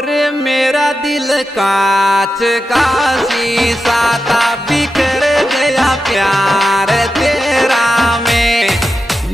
और मेरा दिल कांच का शीशा था बिखर गया प्यार तेरा में।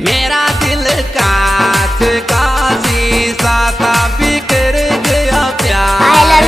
मेरा दिल कांच का शीशा था बिखर गया प्यार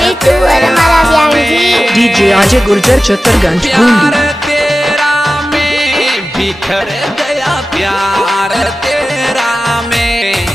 डीजे आज गुर्जर छतरगंज प्यार तेरा में बिखर गया प्यार तेरा में।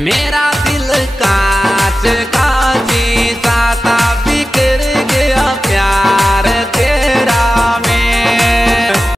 मेरा दिल का